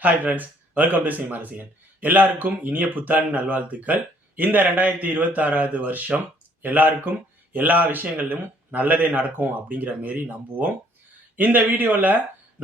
Hi friends welcome to cinema Rasigan எல்லாருக்கும் இனிய புத்தாண்டு நல்வாழ்த்துக்கள். இந்த ரெண்டாயிரத்தி இருபத்தாறாவது வருஷம் எல்லாருக்கும் எல்லா விஷயங்களிலும் நல்லதே நடக்கும் அப்படிங்கிற மாரி நம்புவோம். இந்த வீடியோவில்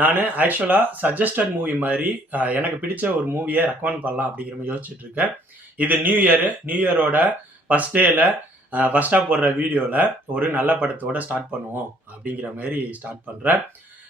நான் ஆக்சுவலாக சஜஸ்டட் மூவி மாதிரி எனக்கு பிடிச்ச ஒரு மூவியை ரெக்கமெண்ட் பண்ணலாம் அப்படிங்கிற மாதிரி யோசிச்சுட்டு இருக்கேன் இது நியூ இயர் நியூ இயரோட ஃபஸ்ட் டேல ஃபஸ்ட்டாக போடுற வீடியோவில் ஒரு நல்ல படத்தோட ஸ்டார்ட் பண்ணுவோம் அப்படிங்கிற மாதிரி ஸ்டார்ட் பண்ணுறேன்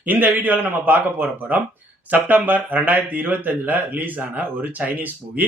இந்த வீடியோவில் நம்ம பார்க்க போகிற படம் செப்டம்பர் ரெண்டாயிரத்தி இருபத்தஞ்சில் ரிலீஸ் ஆன ஒரு சைனீஸ் மூவி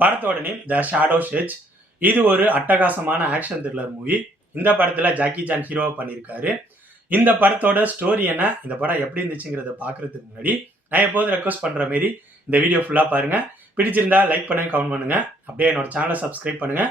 படத்தோட நேம் த ஷேடோ ஷெச் இது ஒரு அட்டகாசமான ஆக்ஷன் த்ரில்லர் மூவி இந்த படத்தில் ஜாக்கி ஜான் ஹீரோவை பண்ணியிருக்காரு இந்த படத்தோட ஸ்டோரி என்ன? இந்த படம் எப்படி இருந்துச்சுங்கிறத பார்க்கறதுக்கு முன்னாடி நான் எப்போதும் ரெக்வஸ்ட் பண்ணுற மாரி இந்த வீடியோ ஃபுல்லாக பாருங்கள் பிடிச்சிருந்தா லைக் பண்ணுங்க கமெண்ட் பண்ணுங்க. அப்படியே என்னோட சேனலை சப்ஸ்கிரைப் பண்ணுங்க.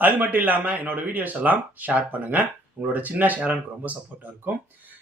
அது மட்டும் இல்லாமல் என்னோட வீடியோஸ் எல்லாம் ஷேர் பண்ணுங்க. உங்களோட சின்ன ஷேர் எனக்கு ரொம்ப சப்போர்ட்டாக இருக்கும்.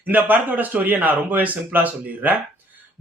இந்த படத்தோட ஸ்டோரியை நான் ரொம்பவே சிம்பிளாக சொல்லிடுறேன்.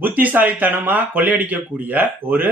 புத்திசாலித்தனமா கொள்ளையடிக்கக்கூடிய ஒரு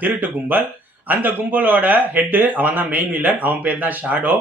திருட்டு கும்பல். அந்த கும்பலோட ஹெட்டு அவன் தான் மெயின் வில்லன் அவன் பேர் தான் ஷாடோ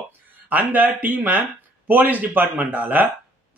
அந்த டீமை போலீஸ் டிபார்ட்மெண்டால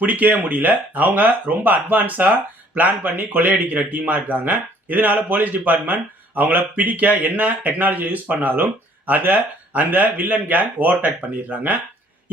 பிடிக்கவே முடியல. அவங்க ரொம்ப அட்வான்ஸா பிளான் பண்ணி கொள்ளையடிக்கிற டீமா இருக்காங்க. இதனால போலீஸ் டிபார்ட்மெண்ட் அவங்கள பிடிக்க என்ன டெக்னாலஜி யூஸ் பண்ணாலும் அதை அந்த வில்லன் கேங் ஓவர்டேக் பண்ணிடுறாங்க.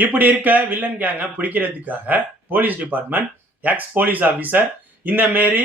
இப்படி இருக்க வில்லன் கேங்கை பிடிக்கிறதுக்காக police department ex police officer இந்த மாரி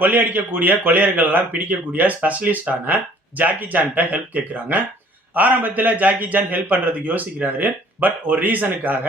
கொள்ளையடிக்கக்கூடிய கொள்ளையர்கள் எல்லாம் பிடிக்கக்கூடிய ஸ்பெஷலிஸ்டான ஜாக்கி ஜான்கிட்ட ஹெல்ப் கேட்குறாங்க ஆரம்பத்தில் ஜாக்கி ஜான் ஹெல்ப் பண்ணுறதுக்கு யோசிக்கிறாரு. பட் ஒரு ரீசனுக்காக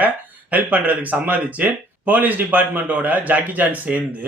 ஹெல்ப் பண்ணுறதுக்கு சம்மதிச்சு போலீஸ் டிபார்ட்மெண்ட்டோட ஜாக்கி ஜான் சேர்ந்து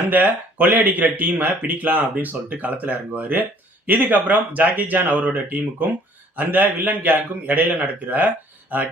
அந்த கொள்ளையடிக்கிற டீமை பிடிக்கலாம் அப்படின்னு சொல்லிட்டு களத்தில் இறங்குவார். இதுக்கப்புறம் ஜாக்கி ஜான் அவரோட டீமுக்கும் அந்த வில்லன் கேங்க்கும் இடையில நடக்கிற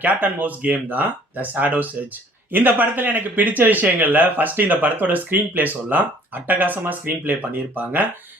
கேட் அண்ட் மவுஸ் கேம் தான் த ஷேடோ செஜ் இந்த படத்துல எனக்கு பிடிச்ச விஷயங்கள்ல ஃபர்ஸ்ட் இந்த படத்தோட ஸ்கிரீன் பிளே சொல்லலாம். அட்டகாசமா ஸ்கிரீன் பிளே பண்ணியிருப்பாங்க.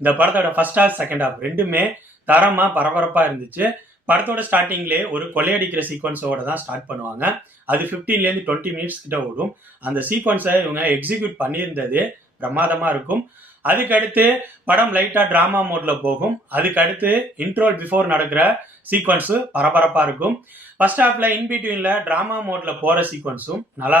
இந்த படத்தோட ஃபர்ஸ்ட் ஹாஃப் செகண்ட் ஹாஃப் ரெண்டுமே தரமா பரபரப்பா இருந்துச்சு. படத்தோட ஸ்டார்டிங்லேயே ஒரு கொள்ளையடிக்கிற சீக்வன்ஸோட தான் ஸ்டார்ட் பண்ணுவாங்க. அது ஃபிஃப்டீன்லேருந்து டுவெண்ட்டி மினிட்ஸ் கிட்ட ஓடும். அந்த சீக்வன்ஸை இவங்க எக்ஸிக்யூட் பண்ணியிருந்தது பிரமாதமா இருக்கும். அதுக்கடுத்து படம் லைட்டா டிராமா மோட்ல போகும். அதுக்கடுத்து இன்ட்ரோல் பிஃபோர் நடக்கிற சீக்வன்ஸு பரபரப்பாக இருக்கும். ஃபர்ஸ்ட் ஹாஃப்ல இன் ட்ராமா டிராமா மோட்ல போற சீக்வன்ஸும் நல்லா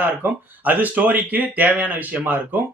தான் இருக்கும். அது ஸ்டோரிக்கு தேவையான விஷயமா இருக்கும்.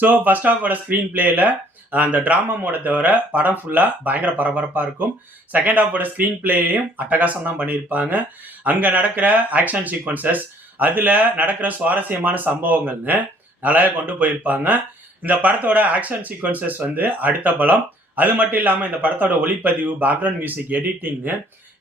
ஸோ ஃபர்ஸ்ட் ஹாஃபோட ஸ்க்ரீன் பிளேல அந்த ட்ராமா மோட தவிர படம் ஃபுல்லாக பயங்கர பரபரப்பாக இருக்கும். செகண்ட் ஹாஃபோட ஸ்க்ரீன் பிளேயையும் அட்டகாசம் தான் பண்ணியிருப்பாங்க. அங்கே நடக்கிற ஆக்ஷன் சீக்வன்சஸ் அதில் நடக்கிற சுவாரஸ்யமான சம்பவங்கள்னு நல்லாவே கொண்டு போயிருப்பாங்க. இந்த படத்தோட ஆக்ஷன் சீக்வன்சஸ் வந்து அடுத்த பலம் அது மட்டும் இல்லாமல் இந்த படத்தோட ஒளிப்பதிவு பேக்ரவுண்ட் மியூசிக் எடிட்டிங்னு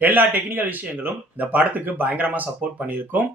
எல்லா டெக்னிக்கல் விஷயங்களும் இந்த படத்துக்கு பயங்கரமாக சப்போர்ட் பண்ணியிருக்கும்.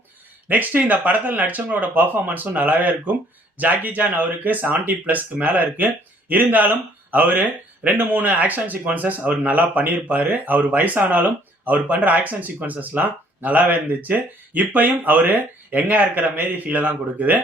நெக்ஸ்ட் இந்த படத்தில் நடிச்சவங்களோட பர்ஃபார்மன்ஸும் நல்லாவே இருக்கும். ஜாக்கி ஜான் அவருக்கு செவன்டி ப்ளஸ்க்கு மேலே இருக்கு. இருந்தாலும் அவர் ரெண்டு மூணு ஆக்ஷன் சீக்வன்சஸ் அவர் நல்லா பண்ணியிருப்பாரு. அவர் வயசானாலும் அவர் பண்ணுற ஆக்ஷன் சீக்வன்சஸ்லாம் நல்லாவே இருந்துச்சு. இப்பையும் அவர் எங்கே இருக்கிற மாரி ஃபீலை தான் கொடுக்குது.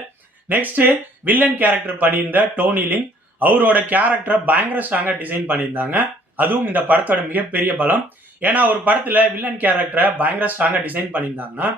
நெக்ஸ்ட் வில்லன் கேரக்டர் பண்ணியிருந்த டோனி லிங். அவரோட கேரக்டரை பயங்கர ஸ்ட்ராங்காக டிசைன் பண்ணியிருந்தாங்க. அதுவும் இந்த படத்தோட மிகப்பெரிய பலம். ஏன்னா ஒரு படத்தில் வில்லன் கேரக்டரை பயங்கர ஸ்ட்ராங்காக டிசைன் பண்ணியிருந்தாங்கன்னா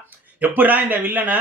எப்படா இந்த வில்லனை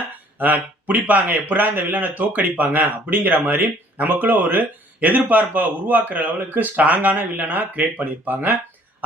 பிடிப்பாங்க எப்படா இந்த வில்லனை தோக்கடிப்பாங்க அப்படிங்கிற மாதிரி நமக்குள்ள ஒரு எதிர்பார்ப்பை உருவாக்குற லெவலுக்கு ஸ்ட்ராங்கான வில்லனாக கிரியேட் பண்ணியிருப்பாங்க.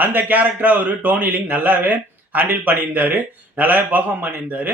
அந்த கேரக்டரை ஒரு டோனி லிங் நல்லாவே ஹேண்டில் பண்ணியிருந்தாரு நல்லாவே பர்ஃபார்ம் பண்ணியிருந்தாரு.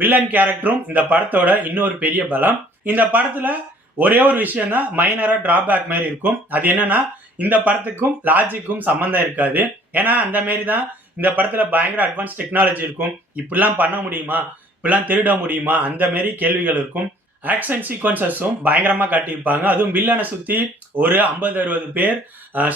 வில்லன் கேரக்டரும் இந்த படத்தோட இன்னொரு பெரிய பலம். இந்த படத்தில் ஒரே ஒரு விஷயம் தான் மைனரா டிராபேக் மாதிரி இருக்கும். அது என்னன்னா இந்த படத்துக்கும் லாஜிக்கும் சம்மந்தம் இருக்காது. ஏன்னா அந்த மாரி தான் இந்த படத்துல பயங்கர அட்வான்ஸ் டெக்னாலஜி இருக்கும். இப்படிலாம் பண்ண முடியுமா? இப்படிலாம் திருட முடியுமா? அந்த மாரி கேள்விகள் இருக்கும். ஆக்ஷன் சீக்வன்சஸும் பயங்கரமாக காட்டியிருப்பாங்க. அதுவும் வில்லனை சுற்றி ஒரு ஐம்பது அறுபது பேர்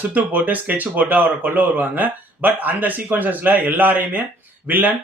சுத்து போட்டு ஸ்கெட்ச் போட்டு அவரை கொல்ல வருவாங்க. பட் அந்த சீக்வன்சஸில் எல்லாரையுமே வில்லன்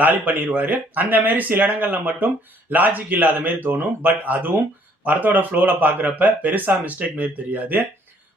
காலி பண்ணிடுவார் அந்த மாரி சில இடங்களில் மட்டும் லாஜிக் இல்லாத மாரி தோணும். பட் அதுவும் படத்தோட ஃப்ளோவில் பார்க்குறப்ப பெருசா மிஸ்டேக் மாரி தெரியாது.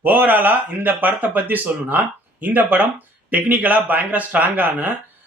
ஓவராலா இந்த படத்தை பற்றி சொல்லணும்னா இந்த படம் டெக்னிக்கலா பயங்கர ஸ்ட்ராங்கான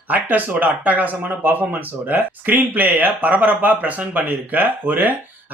ஆக்டர்ஸோட அட்டகாசமான பர்ஃபார்மன்ஸோட ஸ்க்ரீன் பிளேயை பரபரப்பாக ப்ரெசென்ட் பண்ணியிருக்க ஒரு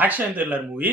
ஆக்ஷன் த்ரில்லர் மூவி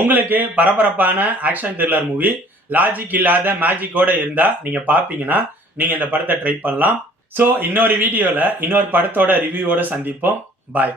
உங்களுக்கு பரபரப்பான ஆக்ஷன் த்ரில்லர் மூவி லாஜிக் இல்லாத மேஜிக்கோட இருந்தால் நீங்கள் பார்ப்பீங்கன்னா நீங்க இந்த படத்தை ட்ரை பண்ணலாம். ஸோ இன்னொரு வீடியோவில் இன்னொரு படத்தோட ரிவ்யூவோட சந்திப்போம். பாய்